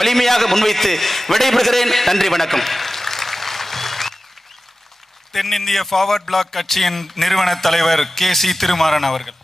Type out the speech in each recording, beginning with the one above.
வலிமையாக முன்வைத்து விடைபெறுகிறேன். நன்றி வணக்கம். தென்னிந்திய ஃபார்வர்ட் பிளாக் கட்சியின் நிறுவன தலைவர் கே சி திருமாறன் அவர்கள்.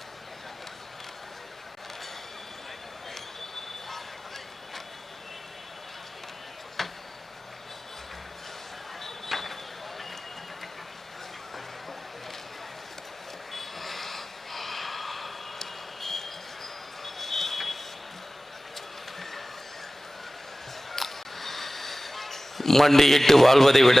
மண்டியிட்டு வாழ்வதை விட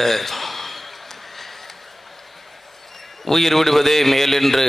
உயிர் விடுவதே மேலென்று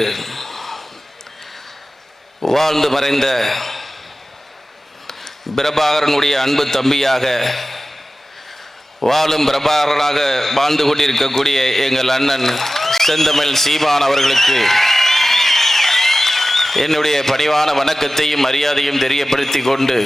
வாழ்ந்து மறைந்த பிரபாகரனுடைய அன்பு தம்பியாக வாழும் பிரபாகரனாக வாழ்ந்து கொண்டிருக்கக்கூடிய எங்கள் அண்ணன் செந்தமிழ் சீமான் அவர்களுக்கு என்னுடைய பணிவான வணக்கத்தையும் மரியாதையும் தெரியப்படுத்தி கொண்டு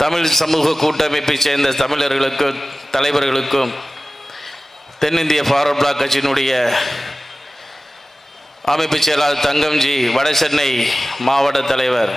தமிழ் சமூக கூட்டமைப்பைச் சேர்ந்த தமிழர்களுக்கும் தலைவர்களுக்கும் தென்னிந்திய ஃபார்வர்ட் பிளாக் கட்சியினுடைய அமைப்பு செயலாளர் தங்கம்ஜி வட சென்னை மாவட்ட தலைவர்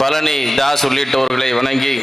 பழனி தாஸ் உள்ளிட்டவர்களை வணங்கி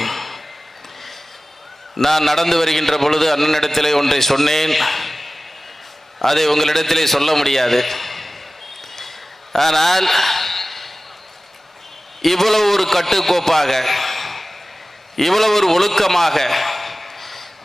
நான் நடந்து வருகின்ற பொழுது அண்ணனிடத்திலே ஒன்றை சொன்னேன். அதை உங்களிடத்திலே சொல்ல முடியாது. ஆனால் இவ்வளவு ஒரு கட்டுக்கோப்பாக இவ்வளவு ஒரு ஒழுக்கமாக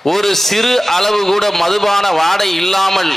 ஒரு சிறு அளவு கூட மதுபான வாடை இல்லாமல்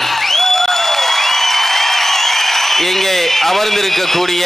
இங்கே அமர்ந்திருக்கக்கூடிய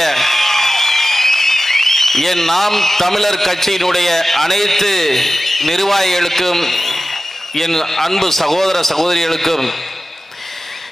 என் நாம் தமிழர் கட்சியினுடைய அனைத்து நிர்வாகிகளுக்கும் என் அன்பு சகோதர சகோதரிகளுக்கும்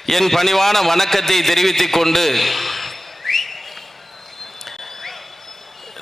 என் பணிவான வணக்கத்தை தெரிவித்துக் கொண்டு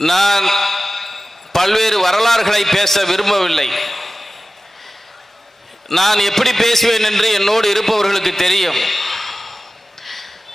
நான் பல்வேறு வரலாறுகளை பேச விரும்பவில்லை. நான் எப்படி பேசுவேன் என்று என்னோடு இருப்பவர்களுக்கு தெரியும்.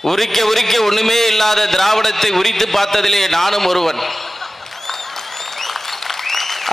உரிக்க உரிக்க ஒண்ணுமே இல்லாத திராவிடத்தை உரித்து பார்த்ததிலே நானும் ஒருவன்.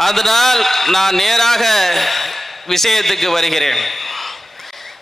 அதனால் நான் நேராக விஷயத்துக்கு வருகிறேன்.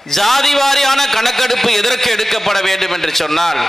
ஜாதி வாரியான கணக்கெடுப்பு எதற்கு எடுக்கப்பட வேண்டும் என்று சொன்னால்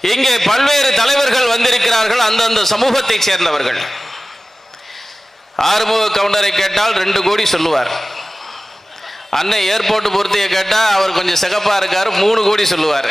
இங்கே பல்வேறு தலைவர்கள் வந்திருக்கிறார்கள் அந்தந்த சமூகத்தைச் சேர்ந்தவர்கள். ஆறுமுக கவுண்டரை கேட்டால் ரெண்டு கோடி சொல்லுவார். அண்ணன் ஏர்போர்ட் பொறுத்தையை கேட்டால் அவர் கொஞ்சம் சிகப்பாக இருக்கார் மூணு கோடி சொல்லுவார்.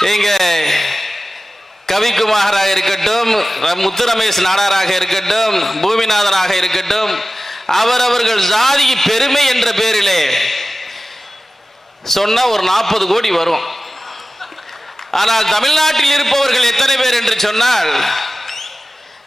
இங்கே கவிக்குமாராக இருக்கட்டும் ர- முத்து ரமேஷ் நாடாராக இருக்கட்டும் பூமிநாதனாக இருக்கட்டும் அவரவர்கள் ஜாதி பெருமை என்ற பேரிலே சொன்னால் ஒரு நாற்பது கோடி வரும். ஆனால் தமிழ்நாட்டில் இருப்பவர்கள் எத்தனை பேர் என்று சொன்னால்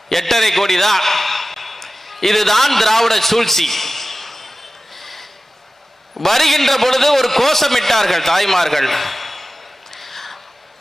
எட்டரை கோடி தான். இதுதான் திராவிட சூழ்ச்சி. வருகின்ற பொழுது ஒரு கோஷமிட்டார்கள் தாய்மார்கள்.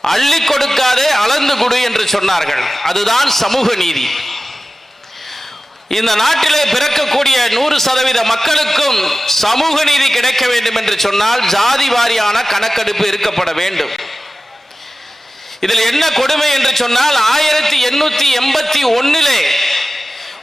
அள்ளி கொடுக்காதே அளந்து கொடு என்று சொன்னார்கள். அதுதான் சமூக நீதி. இந்த நாட்டிலே பிறக்கக்கூடிய நூறு சதவீத மக்களுக்கும் சமூக நீதி கிடைக்க வேண்டும் என்று சொன்னால் ஜாதி வாரியான கணக்கெடுப்பு இருக்கப்பட வேண்டும். இதில் என்ன கொடுமை என்று சொன்னால் ஆயிரத்தி எண்ணூத்தி எண்பத்தி ஒன்னிலே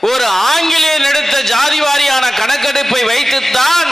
ஒரு ஆங்கிலேயர் எடுத்த ஜாதி வாரியான கணக்கெடுப்பை வைத்துத்தான்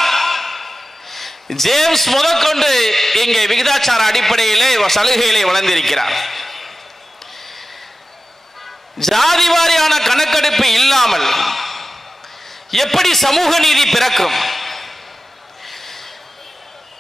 ஜேம்ஸ் முதற்கொண்டு இங்கே விகிதாச்சார அடிப்படையிலே சலுகைகளை வளர்ந்திருக்கிறார் ஜாதி வாரியான கணக்கெடுப்பு இல்லாமல் எப்படி சமூக நீதி பிறக்கும்?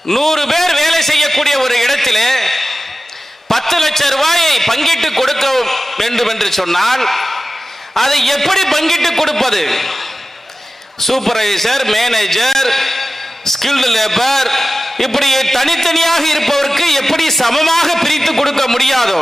நூறு பேர் வேலை செய்யக்கூடிய ஒரு இடத்திலே பத்து லட்சம் ரூபாயை பங்கிட்டு கொடுக்க வேண்டும் என்று சொன்னால் அதை எப்படி பங்கிட்டு கொடுப்பது? சூப்பர்வைசர் மேனேஜர் ஸ்கில்டு லேபர் இப்படி தனித்தனியாக இருப்பவருக்கு எப்படி சமமாக பிரித்து கொடுக்க முடியாதோ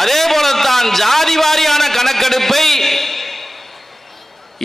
அதே போலத்தான் ஜாதி வாரியான கணக்கெடுப்பை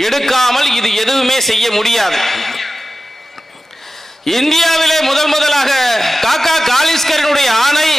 எடுக்காமல் இது எதுவுமே செய்ய முடியாது. இந்தியாவிலே முதல் முதலாக காக்கா காலிஸ்கரனுடைய ஆணை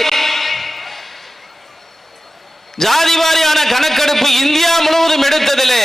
ஜாதி வாரியான கணக்கெடுப்பு இந்தியா முழுவதும் எடுத்ததிலே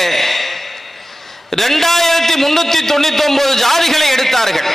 ரெண்டாயிரத்தி முன்னூத்தி தொண்ணூத்தி ஒன்பது ஜாதிகளை எடுத்தார்கள்.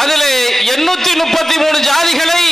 அதில் எண்ணூத்தி முப்பத்தி மூணு ஜாதிகளை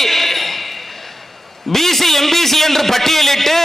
பிசி எம்பிசி என்று பட்டியலிட்டு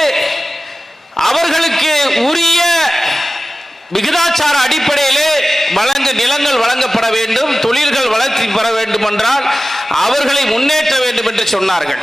அவர்களுக்கு உரிய விகிதாச்சார அடிப்படையிலே வழங்க நிலங்கள் வழங்கப்பட வேண்டும் தொழில்கள் வளர்ச்சி பெற வேண்டும் என்றால் அவர்களை முன்னேற்ற வேண்டும் என்று சொன்னார்கள்.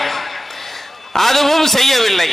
அதுவும் செய்யவில்லை.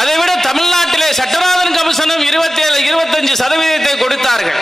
அதைவிட தமிழ்நாட்டிலே சட்டநாதன் கமிஷனும் இருபத்தி ஏழு இருபத்தஞ்சு சதவீதத்தை கொடுத்தார்கள்.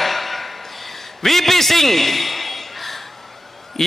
விபி சிங்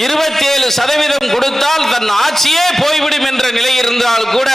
இருபத்தேழு சதவீதம் கொடுத்தால் தன் ஆட்சியே போய்விடும் என்ற நிலை இருந்தால் கூட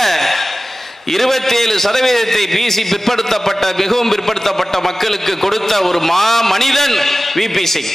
இருபத்தேழு சதவீதத்தை பிசி பிற்படுத்தப்பட்ட மிகவும் பிற்படுத்தப்பட்ட மக்களுக்கு கொடுத்த ஒரு மா மனிதன் விபி சிங்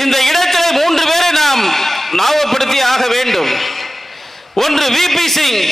இந்த இடத்திலே மூன்று பேரை நாம் ஞாபகப்படுத்தி ஆக வேண்டும். ஒன்று விபி சிங்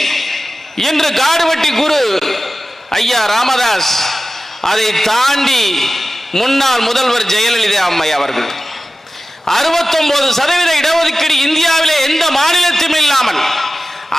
இன்று காடுவெட்டி குரு ஐயா ராமதாஸ். அதை தாண்டி முன்னாள் முதல்வர் ஜெயலலிதா அம்மை அவர்கள். அறுபத்தொன்பது சதவீத இடஒதுக்கீடு இந்தியாவிலே எந்த மாநிலத்திலும் இல்லாமல்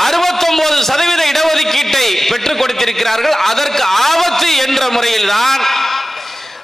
அறுபத்தொன்பது சதவீத இடஒதுக்கீட்டை பெற்றுக் கொடுத்திருக்கிறார்கள். அதற்கு ஆபத்து என்ற முறையில் தான்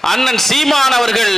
அண்ணன் சீமான் அவர்கள்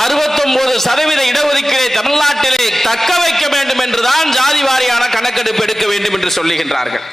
அறுபத்தொன்பது சதவீத இடஒதுக்கீடை தமிழ்நாட்டிலே தக்க வைக்க வேண்டும் என்றுதான் ஜாதி வாரியான கணக்கெடுப்பு எடுக்க வேண்டும் என்று சொல்லுகின்றார்கள்.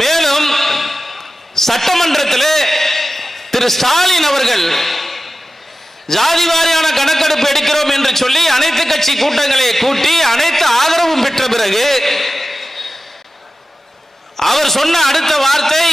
மேலும் சட்டமன்றத்திலே திரு ஸ்டாலின் அவர்கள் ஜாதி வாரியான கணக்கெடுப்பு எடுக்கிறோம் என்று சொல்லி அனைத்து கட்சி கூட்டங்களை கூட்டி அனைத்து ஆதரவும் பெற்ற பிறகு அவர் சொன்ன அடுத்த வார்த்தை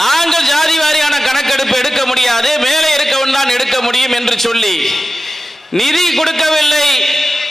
நாங்கள் ஜாதி வாரியான கணக்கெடுப்பு எடுக்க முடியாது மேலே இருக்கவன் தான் எடுக்க முடியும் என்று சொல்லி நிதி கொடுக்கவில்லை.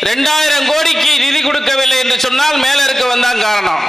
ரெண்டாயிரம் கோடிக்கு நிதி கொடுக்கவில்லை என்று சொன்னால் மேலே இருக்கவன் தான் காரணம்.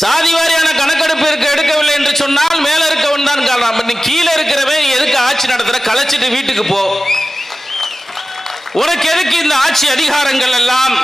சாதி வாரியான கணக்கெடுப்பு இருக்க எடுக்கவில்லை என்று சொன்னால் மேலே இருக்கவன் தான் காரணம். நீ கீழே இருக்கிறவன் எதுக்கு ஆட்சி நடத்துற? கலைச்சிட்டு வீட்டுக்கு போ. உனக்கு எதுக்கு இந்த ஆட்சி அதிகாரங்கள் எல்லாம்?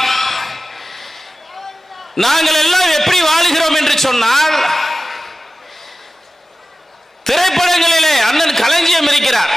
நாங்கள் எல்லாம் எப்படி வாழுகிறோம் என்று சொன்னால் திரைப்படங்களிலே அண்ணன் களஞ்சியம் இருக்கிறார்.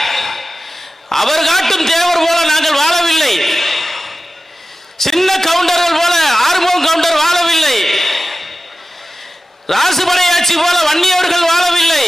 அவர் காட்டும் தேவர் போல நாங்கள் வாழவில்லை. சின்ன கவுண்டர்கள் போல ஆர்மோன் கவுண்டர் வாழவில்லை. ராசுபடையாட்சி போல வன்னியவர்கள் வாழவில்லை.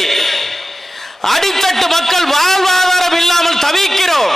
அடித்தட்டு மக்கள் வாழ்வாதாரம் இல்லாமல் தவிக்கிறோம்.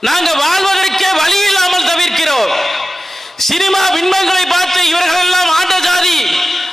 நாங்கள் வாழ்வதற்கே வழி இல்லாமல் தவிர்க்கிறோம் சினிமா பின்பங்களை பார்த்து இவர்கள் எல்லாம் ஆண்ட ஜாதி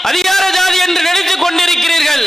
அதிகார ஜாதி என்று நினைத்துக் கொண்டிருக்கிறீர்கள்.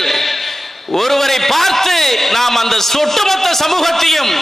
ஒருவரை பார்த்து நாம் அந்த ஒட்டுமொத்த சமூகத்தையும்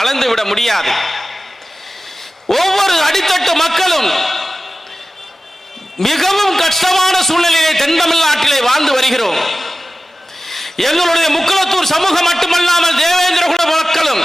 அளந்து விட முடியாது. ஒவ்வொரு அடித்தட்டு மக்களும் மிகவும் கஷ்டமான சூழ்நிலையை தென் தமிழ்நாட்டிலே வாழ்ந்து வருகிறோம். எங்களுடைய முக்குளத்தூர் சமூகம் மட்டுமல்லாமல் தேவேந்திர குல மக்களும்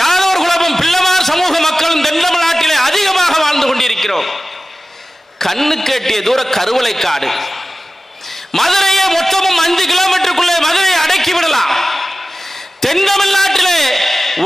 யாதவர் குலமும் பிள்ளமார் சமூக மக்களும் தென் தமிழ்நாட்டிலே அதிகமாக வாழ்ந்து கொண்டிருக்கிறோம். கண்ணு கேட்டிய தூர கருவளை காடு மதுரையை மொத்தமும் அஞ்சு கிலோமீட்டருக்குள்ளே மதுரையை அடக்கி விடலாம். தென் தமிழ்நாட்டிலே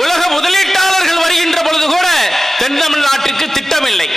உலக முதலீட்டாளர்கள் வருகின்ற பொழுது கூட தென் தமிழ்நாட்டுக்கு திட்டமில்லை.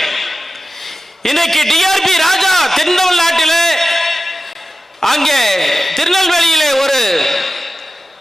இன்னைக்கு டிஆர்பி ராஜா தென் தமிழ்நாட்டிலே அங்கே திருநெல்வேலியிலே ஒரு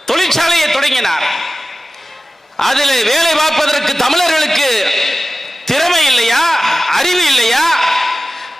தொழிற்சாலையை தொடங்கினார். அதில் வேலை பார்ப்பதற்கு தமிழர்களுக்கு திறமை இல்லையா அறிவு இல்லையா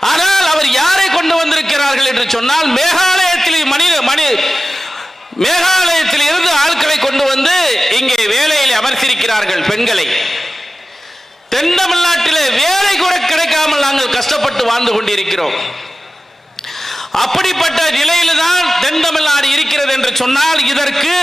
ஆனால் அவர் யாரை கொண்டு வந்திருக்கிறார்கள் என்று சொன்னால் மேகாலயத்தில் மனித மனி மேகாலயத்தில் இருந்து ஆட்களை கொண்டு வந்து இங்கே வேலையில் அமர்த்திருக்கிறார்கள் பெண்களை. தென் தமிழ்நாட்டிலே வேலை கூட கிடைக்காமல் நாங்கள் கஷ்டப்பட்டு வாழ்ந்து கொண்டிருக்கிறோம். அப்படிப்பட்ட நிலையில்தான் தென் தமிழ்நாடு இருக்கிறது என்று சொன்னால் இதற்கு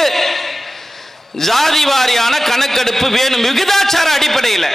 ஜாதி வாரியான கணக்கெடுப்பு வேணும். விகிதாச்சார அடிப்படையில்.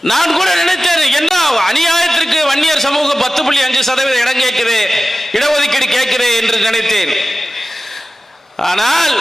நான் கூட நினைத்தேன் என்ன அநியாயத்திற்கு வன்னியர் சமூகம் பத்து புள்ளி அஞ்சு சதவீதம் இடம் கேட்குது இடஒதுக்கீடு கேட்குது என்று நினைத்தேன். ஆனால்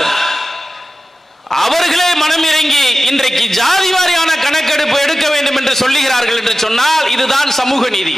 அவர்களே மனம் இறங்கி இன்றைக்கு ஜாதி வாரியான கணக்கெடுப்பு எடுக்க வேண்டும் என்று சொல்லுகிறார்கள் என்று சொன்னால் இதுதான் சமூக நீதி.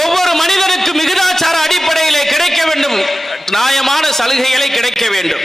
ஒவ்வொரு மனிதனுக்கு மிகுதாச்சார அடிப்படையிலே கிடைக்க வேண்டும் நியாயமான சலுகைகளை கிடைக்க வேண்டும்.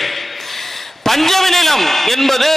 பஞ்சமி நிலம் என்பது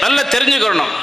நல்ல தெரிஞ்சுக்கணும்.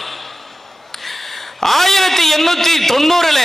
ஆயிரத்தி எண்ணூத்தி தொண்ணூறுல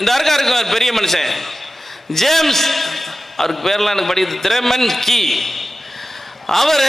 இந்த அருகா இருக்கு பெரிய மனுஷன். ஜேம்ஸ் அவருக்கு பேர்லாம் எனக்கு படிக்கிறது திரமன் கி. அவர்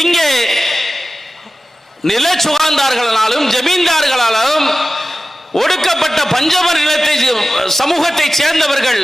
இங்கே நில சுகாந்தார்களாலும் ஜமீன்தார்களாலும் ஒடுக்கப்பட்ட பஞ்சம நிலத்தை சமூகத்தை சேர்ந்தவர்கள்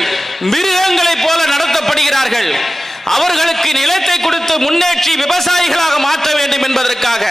மிருகங்களைப் போல நடத்தப்படுகிறார்கள். அவர்களுக்கு நிலத்தை கொடுத்து முன்னேற்றி விவசாயிகளாக மாற்ற வேண்டும் என்பதற்காக.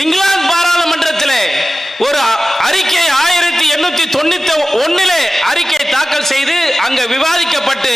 இங்கிலாந்து பாராளுமன்றத்தில் ஒரு அறிக்கை ஆயிரத்தி எண்ணூத்தி தொண்ணூத்தி ஒன்னிலே அறிக்கை தாக்கல் செய்து அங்க விவாதிக்கப்பட்டு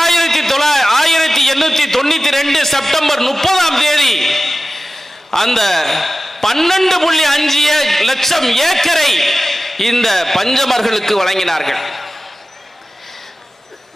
ஆயிரத்தி தொள்ளாயிரத்தி ஆயிரத்தி எண்ணூத்தி தொண்ணூத்தி ரெண்டு செப்டம்பர் முப்பதாம் தேதி அந்த பன்னெண்டு புள்ளி அஞ்சு லட்சம் ஏக்கரை இந்த பஞ்சமர்களுக்கு வழங்கினார்கள்.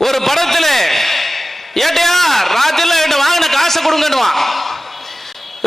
ஒரு படத்தில் ஏட்டையா ராத்திரில என்கிட்ட வாங்கின காசை கொடுங்கன்னுவான்.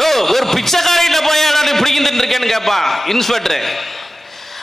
ஓ ஒரு பிச்சைக்காரிட்ட போய் எல்லாரும் இருக்கேன்னு கேட்பான் இன்ஸ்பெக்டர்.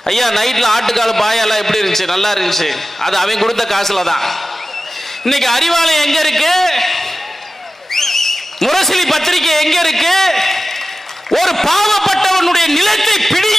ஐயா நைட்ல ஆட்டுக்கால் பாயெல்லாம் எப்படி இருந்துச்சு? நல்லா இருந்துச்சு. அது அவன் கொடுத்த காசுல தான். இன்னைக்கு அறிவாலயம் எங்க இருக்கு? முரசொலி பத்திரிகை எங்க இருக்கு? ஒரு பாவப்பட்டவனுடைய நிலத்தை பிடி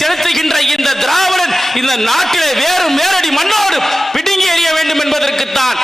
செலுத்துகின்ற இந்த திராவிடன் இந்த நாட்டிலே வேறு மேரடி மண்ணோடு பிடுங்கி எறிய வேண்டும் என்பதற்குத்தான்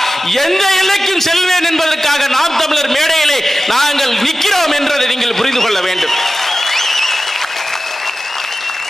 எந்த எல்லைக்கும் செல்வேன் என்பதற்காக நாம் தமிழர் மேடையிலே நாங்கள் நிற்கிறோம் என்றதை நீங்கள் புரிந்து கொள்ள வேண்டும்.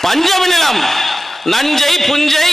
பஞ்சம நிலம் நஞ்சை புஞ்சை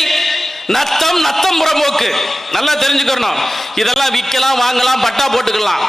நத்தம் நத்தம் புறம்போக்கு. நல்லா தெரிஞ்சுக்கணும். இதெல்லாம் விற்கலாம் வாங்கலாம் பட்டா போட்டுக்கலாம்.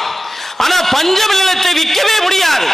ஆனா பஞ்சம நிலத்தை விற்கவே முடியாது.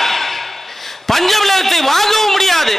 பஞ்சம நிலத்தை வாங்கவும் முடியாது.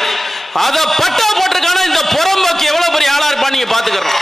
அதை பட்டா போட்டிருக்கான? இந்த புறம்போக்கு எவ்வளவு பெரிய ஆளா இருப்பான்னு நீங்க பாத்துக்கிறோம்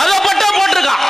அதை பட்டா போட்டிருக்கான்.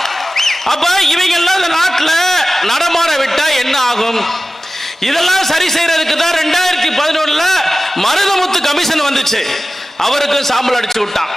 அப்ப இவங்க எல்லாம் இந்த நாட்டில் நடமாட விட்டா என்ன ஆகும்? இதெல்லாம் சரி செய்யறதுக்கு தான் ரெண்டாயிரத்தி பதினொன்னுல மருதமுத்து கமிஷன் வந்துச்சு. அவருக்கும் சாம்பல் அடிச்சு விட்டான்.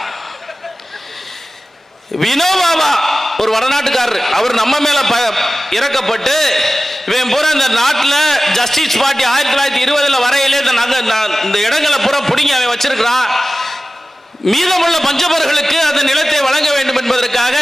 வினோபாவா ஒரு வடநாட்டுக்காரர். அவர் நம்ம மேல ப- இறக்கப்பட்டு இவன் பூரா இந்த நாட்டில் ஜஸ்டிஸ் பார்ட்டி ஆயிரத்தி தொள்ளாயிரத்தி இருபதுல வரையிலே இந்த நகை இந்த- இந்த இடங்களை பூரா பிடிங்கி அவன் வச்சிருக்கிறான். மீதமுள்ள பஞ்சமர்களுக்கு அந்த நிலத்தை வழங்க வேண்டும் என்பதற்காக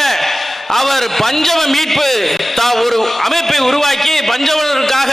அவர் பஞ்சம மீட்பு தா- ஒரு அமைப்பை உருவாக்கி பஞ்சவர்களுக்காக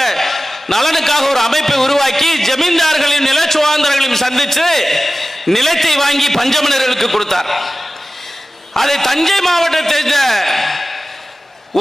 நலனுக்காக ஒரு அமைப்பை உருவாக்கி ஜமீன்தார்களையும் நிலச்சுவாந்தர்களையும் சந்தித்து நிலத்தை வாங்கி பஞ்சமனர்களுக்கு கொடுத்தார். அதை தஞ்சை மாவட்டத்தை சேர்ந்த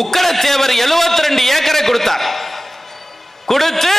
உக்கடத்தேவர் 72 ரெண்டு ஏக்கரை கொடுத்தார். கொடுத்து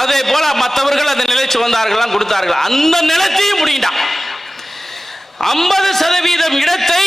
அதே போல மற்றவர்கள் அந்த நிலைச்சு வந்தார்கள்லாம் கொடுத்தார்கள். அந்த நிலத்தையும் முடிண்டான் ஐம்பது சதவீதம் இடத்தை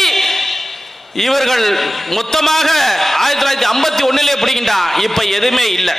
இவர்கள் மொத்தமாக ஆயிரத்தி தொள்ளாயிரத்தி ஐம்பத்தி ஒன்னிலே பிடிக்கின்றான் இப்ப எதுவுமே இல்லை.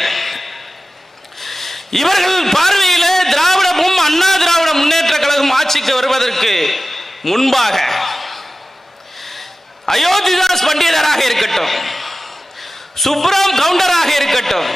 இவர்கள் பார்வையில் திராவிடமும் அண்ணா திராவிட முன்னேற்ற கழகம் ஆட்சிக்கு வருவதற்கு முன்பாக அயோத்திதாஸ் பண்டிதராக இருக்கட்டும். சுப்ராம் கவுண்டராக இருக்கட்டும்.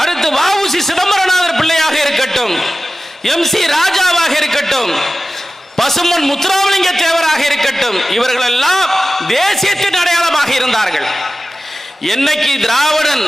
அடுத்து வாவுசி சிதம்பரநாதர் பிள்ளையாக இருக்கட்டும். எம் சி ராஜாவாக இருக்கட்டும். பசுமன் முத்துராமலிங்க தேவராக இருக்கட்டும். இவர்கள் எல்லாம் தேசியத்தின் அடையாளமாக இருந்தார்கள். என்னைக்கு திராவிடன்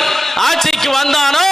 ஆட்சிக்கு வந்தானோ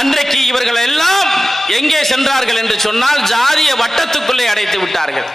அன்றைக்கு இவர்கள் எல்லாம் எங்கே சென்றார்கள் என்று சொன்னால் ஜாதிய வட்டத்துக்குள்ளே அடைத்து விட்டார்கள்.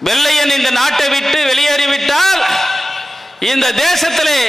வெள்ளையன் இந்த நாட்டை விட்டு வெளியேறிவிட்டால் இந்த தேசத்திலே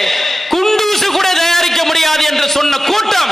குண்டூசு கூட தயாரிக்க முடியாது என்று சொன்ன கூட்டம்.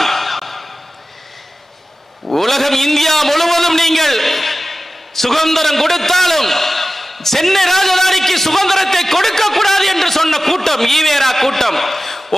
உலகம் இந்தியா முழுவதும் நீங்கள் சுதந்திரம் கொடுத்தாலும் சென்னை ராஜதானிக்கு சுதந்திரத்தை கொடுக்க கூடாது என்று சொன்ன கூட்டம் ஈவேரா கூட்டம்.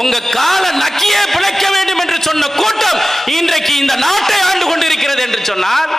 உங்க கால நக்கியே பிழைக்க வேண்டும் என்று சொன்ன கூட்டம் இன்றைக்கு இந்த நாட்டை ஆண்டு கொண்டிருக்கிறது என்று சொன்னால்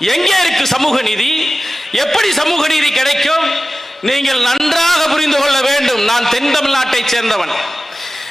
எங்கே இருக்கு சமூக நீதி? எப்படி சமூக நீதி கிடைக்கும்? நீங்கள் நன்றாக புரிந்து கொள்ள வேண்டும். நான் தென் தமிழ்நாட்டை சேர்ந்தவன்.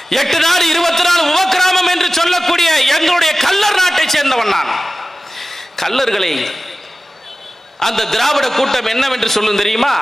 எட்டு நாடு இருபத்தி நாலு உபக்கிராமம் என்று சொல்லக்கூடிய எங்களுடைய கல்லர் நாட்டை சேர்ந்தவன் நான். கல்லர்களை அந்த திராவிட கூட்டம் என்னவென்று சொல்லும் தெரியுமா?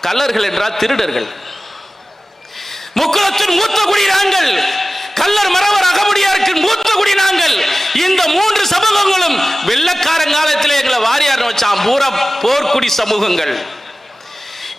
கல்லர்கள் என்றால் திருடர்கள். முக்குளத்தின் மூத்த குடியினாங்கள் கல்லர் மரவர் அகமுடியாருக்கு மூத்த குடி நாங்கள். இந்த மூன்று சமூகங்களும் வெள்ளக்காரன் காலத்தில் எங்களை வாரியார் வச்சான் பூரா போர்க்குடி சமூகங்கள்.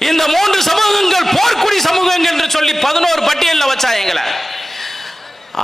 இந்த மூன்று சமூகங்கள் போர்க்குடி சமூகங்கள் என்று சொல்லி பதினோரு பட்டியலில் வச்சா எங்களை.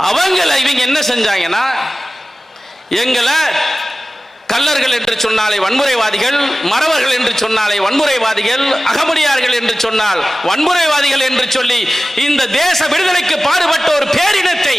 அவங்கள இவங்க என்ன செஞ்சாங்கன்னா எங்களை கல்லர்கள் என்று சொன்னாலே வன்முறைவாதிகள் மறவர்கள் என்று சொன்னாலே வன்முறைவாதிகள் அகமுடியார்கள் என்று சொன்னால் வன்முறைவாதிகள் என்று சொல்லி இந்த தேச விடுதலைக்கு பாடுபட்ட ஒரு பேரினத்தை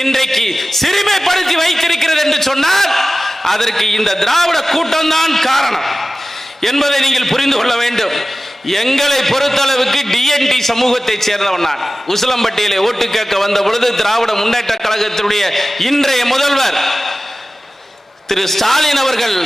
இன்றைக்கு சிறுமைப்படுத்தி வைத்திருக்கிறது என்று சொன்னால் அதற்கு இந்த திராவிட கூட்டம்தான் காரணம் என்பதை நீங்கள் புரிந்து கொள்ள வேண்டும். எங்களை பொறுத்தளவுக்கு டிஎன்டி சமூகத்தை சேர்ந்தவன் நான். உசிலம்பட்டியலை ஓட்டு கேட்க வந்த பொழுது திராவிட முன்னேற்ற கழகத்தினுடைய இன்றைய முதல்வர் திரு ஸ்டாலின் அவர்கள்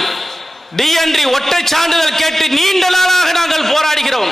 டிஎன்டி ஒற்றை சான்றிதழ் கேட்டு நீண்ட நாளாக நாங்கள் போராடுகிறோம்.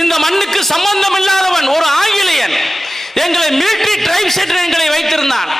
இந்த மண்ணுக்கு சம்பந்தம் இல்லாதவன் ஒரு ஆங்கிலேயன். எங்களை மிலிட்டரி டிரைப்ஸ் சென்டர் எங்களை வைத்திருந்தான்.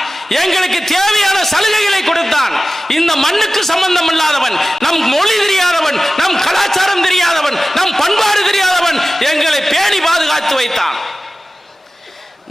எங்களுக்கு தேவையான சலுகைகளை கொடுத்தான். இந்த மண்ணுக்கு சம்பந்தம் இல்லாதவன் நம் மொழி தெரியாதவன் நம் கலாச்சாரம் தெரியாதவன் நம் பண்பாடு தெரியாதவன் எங்களை பேணி பாதுகாத்து வைத்தான்.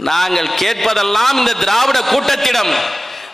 நாங்கள் கேட்பதெல்லாம் இந்த திராவிட கூட்டத்திடம்.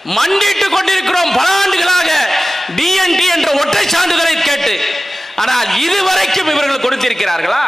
மண்டிட்டு கொண்டிருக்கிறோம் பல ஆண்டுகளாக. டிஎன்டி என்ற ஒற்றை சான்றுகளை கேட்டு ஆனால் இதுவரைக்கும் இவர்கள் கொடுத்திருக்கிறார்களா?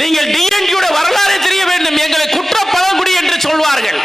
நீங்கள் டிஎன்டியோட வரலாறு தெரிய வேண்டும். எங்களை குற்ற பழங்குடி என்று சொல்வார்கள்.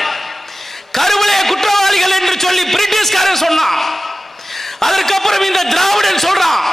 கருவளைய குற்றவாளிகள் என்று சொல்லி பிரிட்டிஷ்காரன் சொன்னான். அதற்கப்புறம் இந்த திராவிடன் சொல்றான்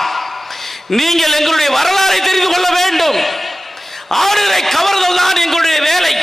நீங்கள் எங்களுடைய வரலாறை தெரிந்து கொள்ள வேண்டும். ஆடுகளை கவர்தல் தான் எங்களுடைய வேலை.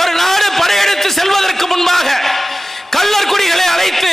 ஒரு நாடு படையெடுத்து செல்வதற்கு முன்பாக கள்ளர்குடிகளை அழைத்து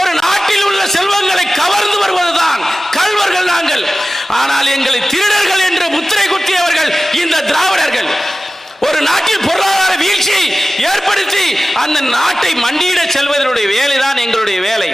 ஒரு நாட்டில் உள்ள செல்வங்களை கவர்ந்து வருவதுதான் கல்வர்கள் நாங்கள். ஆனால் எங்களை திருடர்கள் என்று முத்திரை குத்தியவர்கள் இந்த திராவிடர்கள். ஒரு நாட்டில் பொருளாதார வீழ்ச்சியை ஏற்படுத்தி அந்த நாட்டை மண்டியிட செல்வதனுடைய வேலைதான் எங்களுடைய வேலை.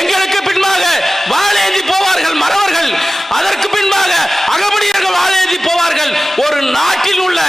எங்களுக்கு பின்பாக வாழேந்தி போவார்கள் மறவர்கள். அதற்கு பின்பாக அகமடியர்கள் வாழேந்தி போவார்கள். ஒரு நாட்டில் உள்ள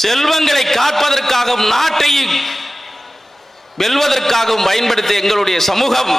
செல்வங்களை காப்பதற்காகவும் நாட்டை வெல்வதற்காகவும் பயன்படுத்த எங்களுடைய சமூகம்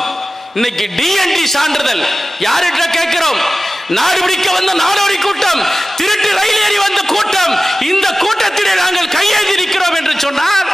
இன்னைக்கு டிஎன்டி சான்றிதழ் யார்கிட்ட கேட்கிறோம்? நாடு பிடிக்க வந்த நாடோடி கூட்டம் திருட்டு ரயில் ஏறி வந்த கூட்டம் இந்த கூட்டத்திலே நாங்கள் கையேந்தி இருக்கிறோம் என்று சொன்னால்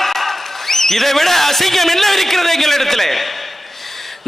இதை விட அசிங்கம் என்ன இருக்கிறது எங்களிடத்தில்?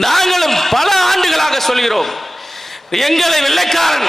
நாங்களும் பல ஆண்டுகளாக சொல்கிறோம் எங்களை வெள்ளைக்காரன்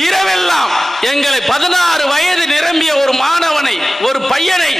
இரவெல்லாம் எங்களை பதினாறு வயது நிரம்பிய ஒரு மாணவனை ஒரு பையனை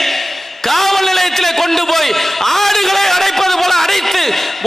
காவல் நிலையத்தில் கொண்டு போய் ஆடுகளை அடைப்பது போல அடைத்து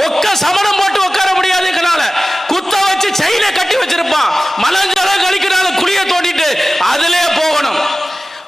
ஒக்க சமணம் போட்டு உட்கார முடியாது எங்களால. குத்த வச்சு செயல கட்டி வச்சிருப்பான். மலஞ்சலம் கழிக்கிறாலும் குளிய தோண்டிட்டு அதிலே போகணும்.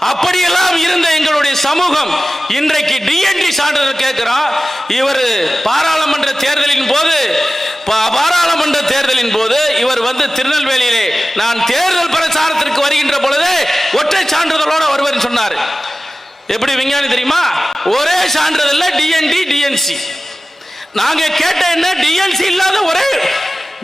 அப்படியெல்லாம் இருந்த எங்களுடைய சமூகம் இன்றைக்கு டிஎன்டி சான்றிதழ் கேட்கிறோம் இவர் பாராளுமன்ற தேர்தலின் போது பா- பாராளுமன்ற தேர்தலின் போது இவர் வந்து திருநெல்வேலியிலே நான் தேர்தல் பிரச்சாரத்திற்கு வருகின்ற பொழுது ஒற்றை சான்றிதழோடு வருவர் சொன்னார். எப்படி விஞ்ஞானி தெரியுமா? ஒரே சான்றிதழ்ல டிஎன்டி டிஎன்சி நாங்க கேட்ட என்ன டிஎன்சி இல்லாத ஒரே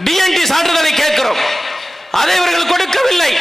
டிஎன்டி சான்றிதழை கேட்கிறோம். அதை இவர்கள் கொடுக்கவில்லை.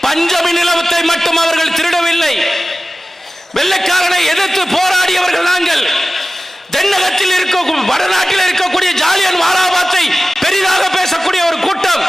பஞ்சமி நிலவத்தை மட்டும் அவர்கள் திருடவில்லை. வெள்ளைக்காரனை எதிர்த்து போராடியவர்கள் நாங்கள். தென்னகத்தில் இருக்க வடநாட்டில் இருக்கக்கூடிய ஜாலியன் வாராபாத்தை பெரிதாக பேசக்கூடிய ஒரு கூட்டம்.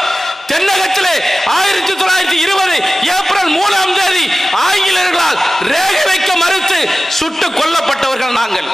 தென்னகத்திலே ஆயிரத்தி தொள்ளாயிரத்தி இருபது ஏப்ரல் மூணாம் தேதி ஆங்கிலேயர்களால் ரேகை வைக்க மறுத்து சுட்டு கொல்லப்பட்டவர்கள் நாங்கள்.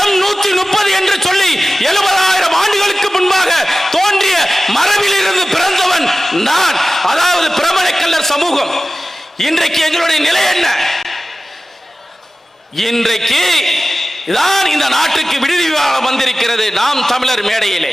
எம் நூத்தி முப்பது என்று சொல்லி எழுபதாயிரம் ஆண்டுகளுக்கு முன்பாக தோன்றிய மரபில் இருந்து பிறந்தவன் நான் அதாவது பிரமணக்கல்லர் சமூகம். இன்றைக்கு எங்களுடைய நிலை என்ன? இன்றைக்கு தான் இந்த நாட்டுக்கு விடுதி விவாதம் வந்திருக்கிறது நாம் தமிழர் மேடையிலே.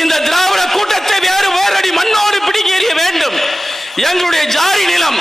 இந்த திராவிட கூட்டத்தை வேறு வேறடி மண்ணோடு பிடிக்க எறிய வேண்டும். எங்களுடைய ஜாரி நிலம்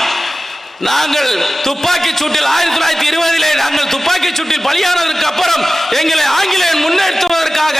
நாங்கள் துப்பாக்கி சூட்டில் ஆயிரத்தி தொள்ளாயிரத்தி இருபதிலே நாங்கள் துப்பாக்கி சூட்டில் பலியானதற்கு அப்புறம் எங்களை ஆங்கிலேயன் முன்னெடுத்துவதற்காக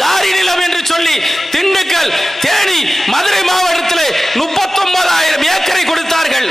ஜாரி நிலம் என்று சொல்லி திண்டுக்கல் தேனி மதுரை மாவட்டத்தில் முப்பத்தொன்பதாயிரம் ஏக்கரை கொடுத்தார்கள்.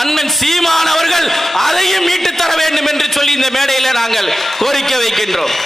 அண்ணன் சீமான் அவர்கள் அதையும் மீட்டு தர வேண்டும் என்று சொல்லி இந்த மேடையில் நாங்கள் கோரிக்கை வைக்கின்றோம்.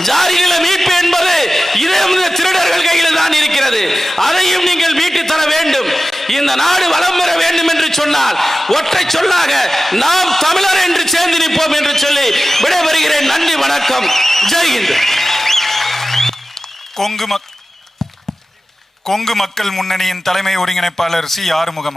ஜாதி நில மீட்பு என்பது இதே திருடர்கள் கையில் தான் இருக்கிறது. அதையும் நீங்கள் மீட்டு தர வேண்டும். இந்த நாடு வளம் பெற வேண்டும் என்று சொன்னால் ஒற்றை சொல்லாக நாம் தமிழர் என்று சேர்ந்து நிற்போம் என்று சொல்லி விடைபெறுகிறேன். நன்றி வணக்கம். ஜெய்ஹிந்த் கொங்கு மக் கொங்கு மக்கள் முன்னணியின் தலைமை ஒருங்கிணைப்பாளர் சி. ஆறுமுகம்